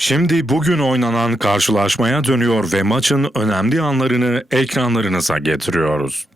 Şimdi bugün oynanan karşılaşmaya dönüyor ve maçın önemli anlarını ekranlarınıza getiriyoruz.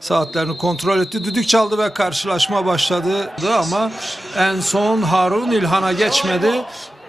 Saatlerini kontrol etti. Düdük çaldı ve karşılaşma başladı ama en son Harun İlhan'a geçmedi.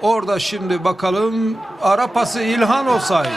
Orada şimdi bakalım ara pası İlhan olsaydı.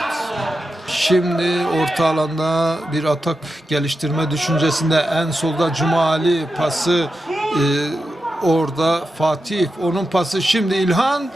Şimdi orta alanda bir atak geliştirme düşüncesinde en solda Cumali pası e, orada Fatih onun pası şimdi İlhan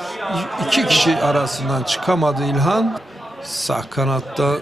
iki kişi arasından çıkamadı İlhan sağ kanatta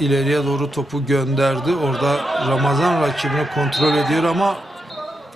ileriye doğru topu gönderdi orada Ramazan rakibini kontrol ediyor ama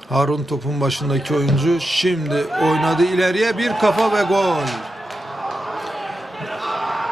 Harun topun başındaki oyuncu şimdi oynadı ileriye bir kafa ve gol.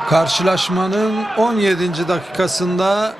Karşılaşmanın 17. dakikasında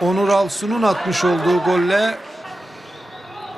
Onur Alsun'un atmış olduğu golle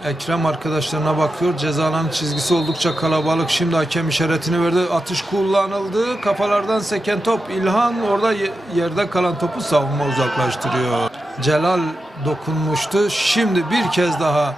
Ekrem arkadaşlarına bakıyor. Ceza alanı çizgisi oldukça kalabalık. Şimdi hakem işaretini verdi. Atış kullanıldı. Kafalardan seken top İlhan orada ye- yerde kalan topu savunma uzaklaştırıyor. Celal dokunmuştu. Şimdi bir kez daha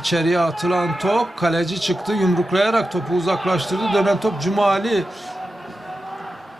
içeriye atılan top kaleci çıktı. Yumruklayarak topu uzaklaştırdı. Dönen top Cumali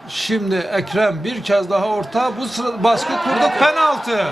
Şimdi Ekrem bir kez daha orta bu sıra baskı kurduk penaltı.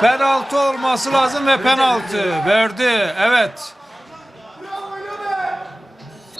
Penaltı olması lazım ve penaltı verdi. Evet.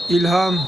İlhan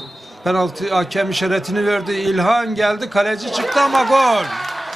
penaltı hakem işaretini verdi. İlhan geldi kaleci çıktı ama gol.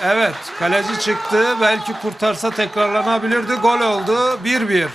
Evet kaleci çıktı. Belki kurtarsa tekrarlanabilirdi. Gol oldu. 1-1.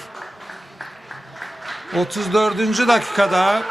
34. dakikada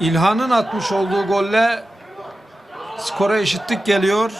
İlhan'ın atmış olduğu golle skora eşitlik geliyor.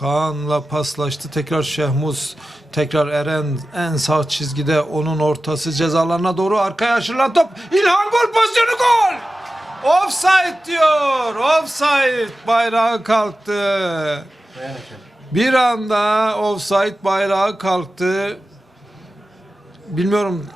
Kaan'la paslaştı. Tekrar Şehmuz, tekrar Eren en sağ çizgide onun ortası cezalarına doğru arkaya aşırılan top. İlhan gol pozisyonu gol. Offside diyor. Offside bayrağı kalktı. Bir anda offside bayrağı kalktı. Bilmiyorum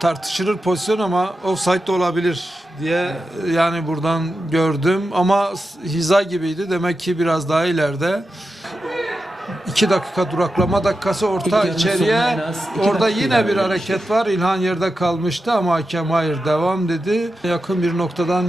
tartışılır pozisyon ama offside de olabilir diye yani buradan gördüm ama hiza gibiydi demek ki biraz daha ileride. İki dakika duraklama dakikası orta yarının içeriye. Orada yine bir hareket var. İlhan yerde kalmıştı ama hakem hayır devam dedi. Yakın bir noktadan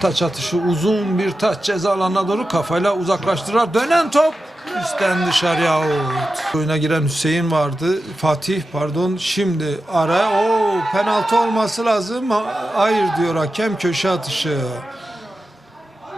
taç atışı uzun bir taç ceza alanına doğru kafayla uzaklaştırar. Dönen top üstten dışarıya out. Oyuna giren Hüseyin vardı. Fatih pardon. Şimdi ara o penaltı olması lazım. Ha- Hayır diyor hakem köşe atışı.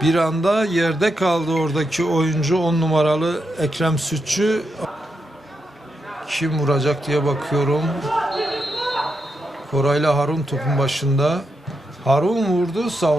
Bir anda yerde kaldı oradaki oyuncu 10 numaralı Ekrem Sütçü. Kim vuracak diye bakıyorum. Korayla Harun topun başında. Harun vurdu. Sağ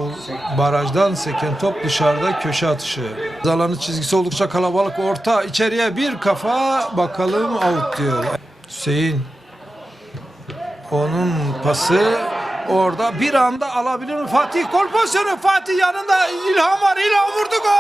barajdan seken top dışarıda köşe atışı. Alanı çizgisi oldukça kalabalık. Orta içeriye bir kafa bakalım out diyor. Hüseyin. Onun pası orada bir anda alabilir mi? Fatih gol pozisyonu. Fatih yanında İlhan var. İlhan vurdu gol.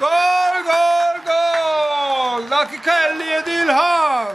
Gol gol gol. Dakika 57 İlhan.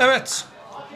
Evet.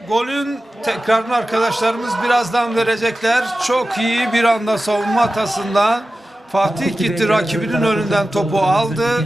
Golün tekrarını arkadaşlarımız birazdan verecekler. Çok iyi bir anda savunma hatasında Fatih gitti rakibinin önünden topu aldı.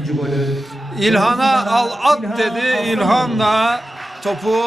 İlhan'a al at dedi. İlhan da topu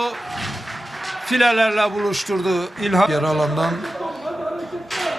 filelerle buluşturdu. İlhan yer alandan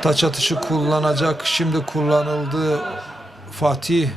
taç atışı kullanacak. Şimdi kullanıldı. Fatih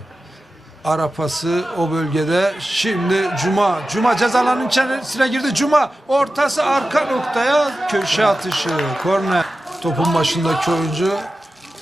Arapası o bölgede. Şimdi Cuma. Cuma cezalarının içerisine girdi. Cuma ortası arka noktaya köşe atışı. Korner. Topun başındaki oyuncu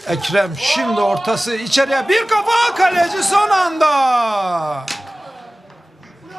Ekrem şimdi ortası içeriye bir kafa kaleci son anda.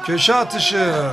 Köşe atışı.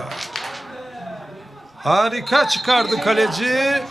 Harika çıkardı kaleci.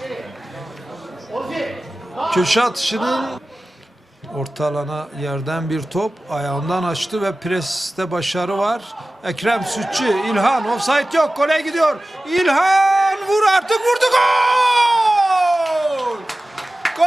Köşe atışının orta alana yerden bir top ayağından açtı ve preste başarı var. Ekrem Sütçü, İlhan offside yok. Gole gidiyor. İlhan vur artık vurdu gol! Gol!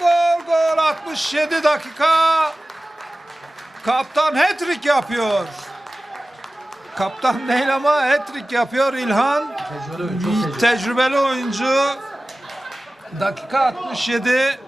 Gol gol 67 dakika. Kaptan hat-trick yapıyor. Kaptan değil ama hat-trick yapıyor İlhan. Tecrübeli oyuncu. Tecrübeli oyuncu. Dakika 67.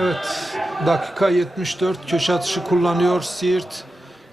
Evet, dakika 74 köşe atışı kullanıyor Siirt.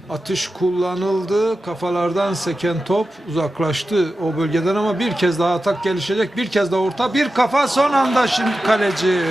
Atış kullanıldı. Kafalardan seken top uzaklaştı o bölgeden ama bir kez daha atak gelişecek. Bir kez daha orta. Bir kafa son anda şimdi kaleci.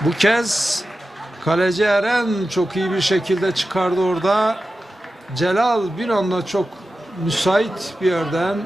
Bu kez kaleci Eren çok iyi bir şekilde çıkardı orada. Celal bir anda çok müsait bir yerden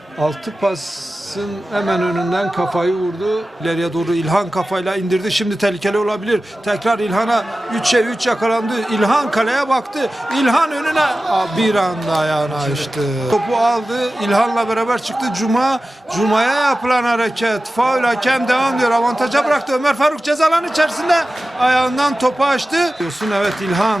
Altı pasın hemen önünden kafayı vurdu. İleriye doğru İlhan kafayla indirdi. Şimdi tehlikeli olabilir. Tekrar İlhan'a 3'e 3 yakalandı. İlhan kaleye baktı. İlhan önüne Aa, bir anda ayağını açtı. Topu aldı. İlhan'la beraber çıktı. Cuma. Cuma'ya yapılan hareket. Faul hakem devam diyor. Avantaja bıraktı. Ömer Faruk ceza alanı içerisinde ayağından topu açtı. Diyorsun evet İlhan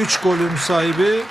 3 golün sahibi.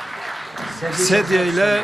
Sedye ile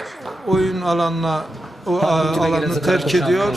oyun alanına o alanını terk ediyor.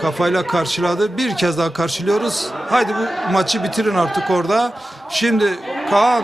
Kafayla karşıladı. Bir kez daha karşılıyoruz. Haydi bu maçı bitirin artık orada. Şimdi Kaan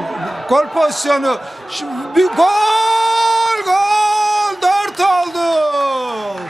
gol pozisyonu. Şimdi bir gol! Gol! Dört oldu.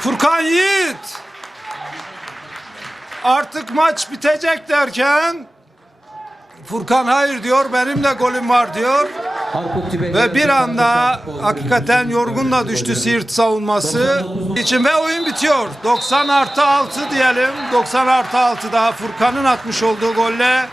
Furkan Yiğit. Artık maç bitecek derken Furkan hayır diyor. Benim de golüm var diyor. Ve bir anda hakikaten yorgun da düştü Siirt savunması için ve oyun bitiyor. 90 artı 6 diyelim. 90 artı 6 daha Furkan'ın atmış olduğu golle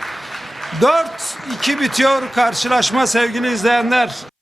4-2 bitiyor karşılaşma sevgili izleyenler.